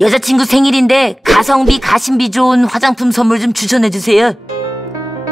여자친구 생일인데 가성비 가심비 좋은 화장품 선물 좀 추천해주세요.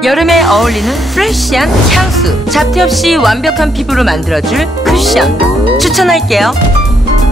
여름에 어울리는 fresh한 향수. 잡티 없이 완벽한 피부로 만들어줄 쿠션. 추천할게요.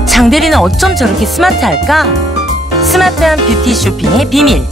장대리는 어쩜 저렇게 스마트할까? 스마트한 뷰티 쇼핑의 비밀.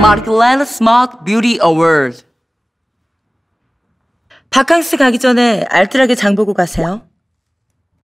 마리끌레르 스마트 뷰티 어워드. 바캉스 가기 전에 알뜰하게 장 보고 가세요.